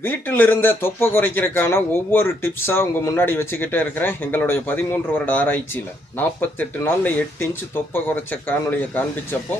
வீட்டில் இருந்த தொப்பை குறைக்கிறதுக்கான ஒவ்வொரு டிப்ஸாக உங்கள் முன்னாடி வச்சுக்கிட்டே இருக்கிறேன். எங்களுடைய பதிமூன்று வருட ஆராய்ச்சியில் நாற்பத்தெட்டு நாளில் எட்டு இன்ச்சு தொப்பை குறைச்ச காணொலியை காண்பிச்சப்போ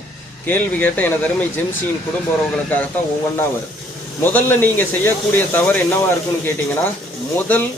கேள்வி கேட்ட எனது அருமை ஜெம்சியின் குடும்ப உறவுகளுக்காகத்தான் ஒவ்வொன்றா வரும். முதல்ல நீங்கள் செய்யக்கூடிய தவறு என்னவா இருக்குன்னு கேட்டிங்கன்னா முதல்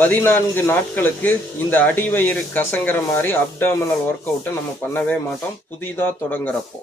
பதினான்கு நாட்களுக்கு இந்த அடிவயிறு கசங்கிற மாதிரி அப்டாமினல் ஒர்க் அவுட்டை நம்ம பண்ணவே மாட்டோம். புதிதாக தொடங்குறப்போ.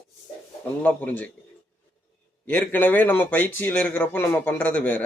நல்லா புரிஞ்சுக்க ஏற்கனவே நம்ம பயிற்சியில் இருக்கிறப்போ நம்ம பண்ணுறது வேற.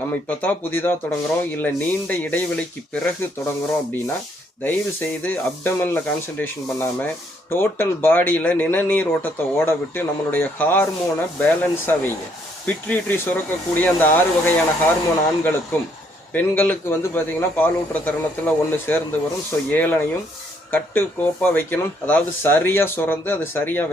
நம்ம இப்போ தான் புதிதாக தொடங்குறோம். இல்லை நீண்ட இடைவெளிக்கு பிறகு தொடங்குறோம் அப்படின்னா தயவு செய்து அப்டமனில் கான்சன்ட்ரேஷன் பண்ணாமல் டோட்டல் பாடியில் நிணநீர் ஓட்டத்தை ஓட விட்டு நம்மளுடைய ஹார்மோனை பேலன்ஸாக வைங்க. பிட்ரிட்ரி சுரக்கக்கூடிய அந்த ஆறு வகையான ஹார்மோன் ஆண்களுக்கும் பெண்களுக்கு வந்து பார்த்திங்கன்னா பாலூட்டுற தருணத்தில் ஒன்று சேர்ந்து வரும். ஸோ ஏழனையும் கட்டு கோப்பாக வைக்கணும். அதாவது சரியாக சுரந்து அது சரியாக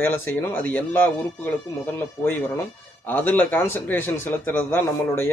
வேலை செய்யணும். அது எல்லா உறுப்புகளுக்கும் முதல்ல போய் வரணும். அதில் கான்சன்ட்ரேஷன் செலுத்துறது தான் நம்மளுடைய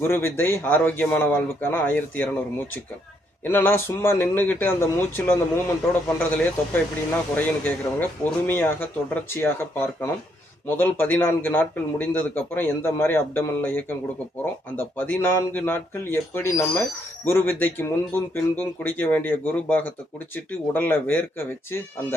குரு வித்தை ஆரோக்கியமான வாழ்வுக்கான ஆயிரத்தி இரநூறு மூச்சுக்கள். என்னன்னா சும்மா நின்றுக்கிட்டு அந்த மூச்சில் அந்த மூமெண்ட்டோட பண்ணுறதுலையே தொப்பை எப்படின்னா குறையுன்னு கேட்குறவங்க பொறுமையாக தொடர்ச்சியாக பார்க்கணும். முதல் பதினான்கு நாட்கள் முடிந்ததுக்கு அப்புறம் எந்த மாதிரி அப்டமனில் இயக்கம் கொடுக்க போகிறோம் அந்த பதினான்கு நாட்கள் எப்படி நம்ம குரு வித்தைக்கு முன்பும் பின்பும் குடிக்க வேண்டிய குரு பாகத்தை குடிச்சிட்டு உடலை வேர்க்க வச்சு அந்த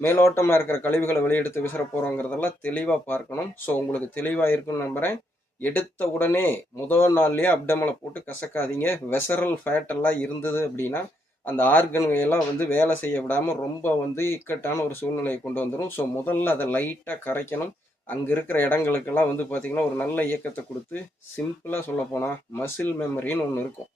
மேலோட்டமாக இருக்கிற கழிவுகளை வெளியெடுத்து விசிற போகிறோங்கிறதெல்லாம் தெளிவாக பார்க்கணும். ஸோ உங்களுக்கு தெளிவாக இருக்குன்னு நம்புகிறேன் எடுத்த உடனே முதல் நாள்லயே அப்டமலை போட்டு கசக்காதீங்க. வெசரல் ஃபேட் எல்லாம் இருந்தது அப்படின்னா அந்த ஆர்கன்கள் எல்லாம் வந்து வேலை செய்ய விடாமல் ரொம்ப வந்து இக்கட்டான ஒரு சூழ்நிலையை கொண்டு வந்துடும் ஸோ முதல்ல அதை லைட்டாக கரைக்கணும். அங்கே இருக்கிற இடங்களுக்கெல்லாம் வந்து பார்த்திங்கன்னா ஒரு நல்ல இயக்கத்தை கொடுத்து சிம்பிளாக சொல்லப்போனால் மசில் மெமரின்னு ஒன்று இருக்கும்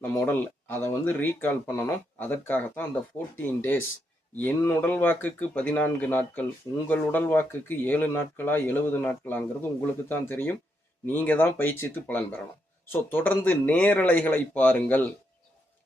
நம்ம உடலில். அதை வந்து ரீகால் பண்ணணும். அதற்காகத்தான் அந்த ஃபோர்டீன் டேஸ் என் உடல் வாக்குக்கு பதினான்கு நாட்கள் உங்கள் உடல் வாக்குக்கு ஏழு நாட்களா எழுபது நாட்களாங்கிறது உங்களுக்கு தான் தெரியும். நீங்கள் தான் பயிற்சித்து பலன் பெறணும். ஸோ தொடர்ந்து நேரலைகளை பாருங்கள்.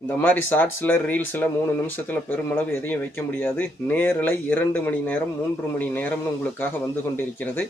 இந்த மாதிரி ஷார்ட்ஸில் ரீல்ஸில் மூணு நிமிஷத்தில் பெருமளவு எதையும் வைக்க முடியாது. நேரலை இரண்டு மணி நேரம் மூன்று மணி நேரம்னு உங்களுக்காக வந்து கொண்டிருக்கிறது.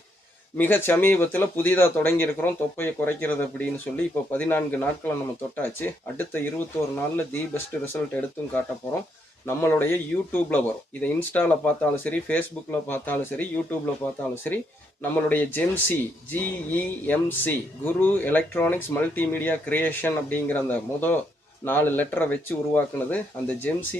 மிக சமீபத்தில் புதிதாக தொடங்கியிருக்கிறோம். தொப்பையை குறைக்கிறது அப்படின்னு சொல்லி இப்போ பதினான்கு நாட்களை நம்ம தொட்டாச்சு. அடுத்த இருபத்தோரு நாளில் தி பெஸ்ட் ரிசல்ட் எடுத்தும் காட்ட போகிறோம் நம்மளுடைய யூடியூப்பில் வரும். இதை இன்ஸ்டாவில் பார்த்தாலும் சரி ஃபேஸ்புக்கில் பார்த்தாலும் சரி யூடியூப்பில் பார்த்தாலும் சரி நம்மளுடைய ஜெம்சி GEMC Guru electronics multimedia creation அப்படிங்கிற அந்த மொதல் நாலு லெட்டரை வச்சு உருவாக்குனது அந்த ஜெம்சி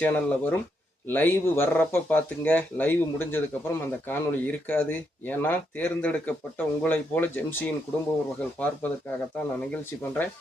சேனலில் வரும். லைவ் வர்றப்ப பார்த்துங்க லைவ் முடிஞ்சதுக்கப்புறம் அந்த காணொளி இருக்காது. ஏன்னா தேர்ந்தெடுக்கப்பட்ட உங்களைப் போல ஜெம்சியின் குடும்ப உறவுகள் பார்ப்பதற்காகத்தான் நான் நிகழ்ச்சி பண்ணுறேன்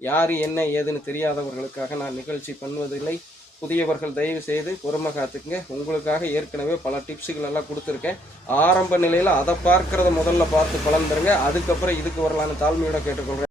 யார் என்ன ஏதுன்னு தெரியாதவர்களுக்காக நான் நிகழ்ச்சி பண்ணுவதில்லை. புதியவர்கள் தயவு செய்து பொறுமை காத்துக்குங்க. உங்களுக்காக ஏற்கனவே பல டிப்ஸுகள் எல்லாம் கொடுத்துருக்கேன். ஆரம்ப நிலையில் அதை பார்க்கறத முதல்ல பார்த்து பலன் தருங்க. அதுக்கப்புறம் இதுக்கு வரலான்னு தாழ்மையோட கேட்டுக்கொள்கிறேன்